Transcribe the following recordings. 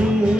um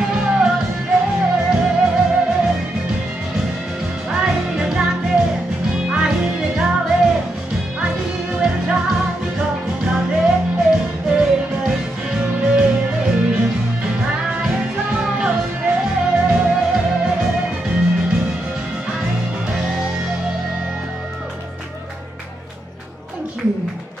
嗯。